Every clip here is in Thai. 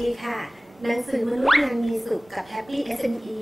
ดีค่ะ หนังสือมนุษย์งานมีสุขกับ Happy SME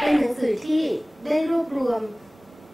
เป็นหนังสือที่ได้รวบรวม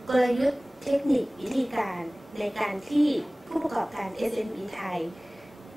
กลยุทธ์เทคนิควิธีการในการที่ผู้ประกอบการ SME ไทย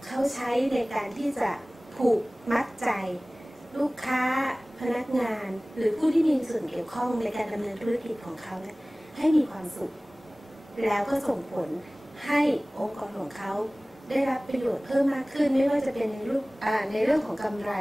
เขาใช้ในการที่จะผูกมัดใจ ลูกค้า พนักงาน หรือผู้ที่มีส่วนเกี่ยวข้องในการดำเนินธุรกิจของเขา ให้มีความสุข แล้วก็ส่งผลให้องค์กรของเขา ได้รับประโยชน์เพิ่มมากขึ้น ไม่ว่าจะเป็นในรูปในเรื่องของกำไร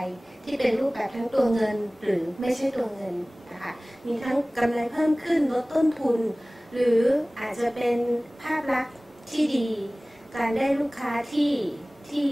ที่เป็นรูปแบบทั้งตัวเงินหรือไม่ใช่ตัวเงินนะคะมีทั้งกำไรเพิ่มขึ้นลดต้นทุน หรืออาจจะเป็นภาพลักษณ์ที่ดี การได้ลูกค้าที่ที่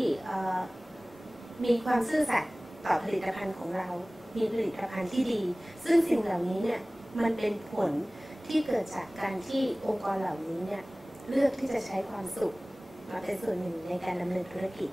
มีความซื่อสัตย์ต่อผลิตภัณฑ์ของเรา มีผลิตภัณฑ์ที่ดี ซึ่งสิ่งเหล่านี้เนี่ยมันเป็นผลที่เกิดจากการที่องค์กรเหล่านี้เนี่ยเลือกที่จะใช้ความสุข มาเป็นส่วนหนึ่งในการดำเนินธุรกิจ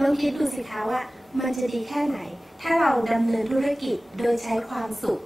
ลองคิดดูสิคะว่า มันจะดีแค่ไหน ถ้าเราดำเนินธุรกิจโดยใช้ความสุข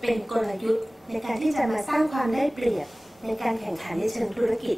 เป็นกลยุทธ์ในการที่จะมาสร้างความได้เปรียบในการแข่งขันในเชิงธุรกิจ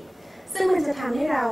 ซึ่งมันจะทำให้เรา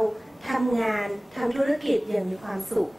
ทำงานทำธุรกิจอย่างมีความสุข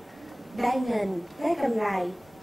ได้เงินได้กำไร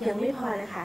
ยังไม่พอนะคะ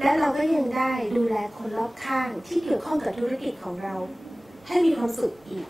และเราก็ยังได้ดูแลคนรอบข้างที่เกี่ยวข้องกับธุรกิจของเรา ให้มีความสุขอีก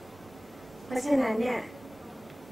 เพราะฉะนั้นเนี่ย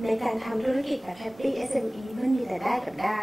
ในการทำธุรกิจแบบ Happy SME มันมีแต่ได้กับได้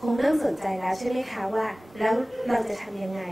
คงเริ่มสนใจแล้วใช่ไหมคะว่าแล้วเราจะทำยังไง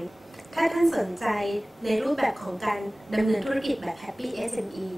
ถ้าท่านสนใจในรูปแบบของการดำเนินธุรกิจแบบ Happy SME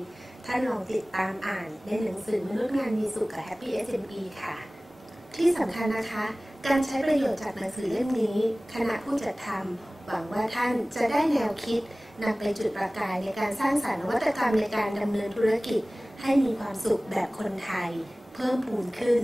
ท่านลองติดตามอ่านในหนังสือมนุษย์งานมีสุขกับ Happy SME ค่ะ ที่สำคัญนะคะ การใช้ประโยชน์จากหนังสือเล่มนี้ คณะผู้จัดทำหวังว่าท่านจะได้แนวคิดนำไปจุดประกายในการสร้างสรรค์นวัตกรรมในการดำเนินธุรกิจ ให้มีความสุขแบบคนไทย เพิ่มพูนขึ้น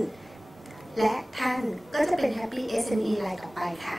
และท่านก็จะเป็น Happy SME รายต่อไปค่ะ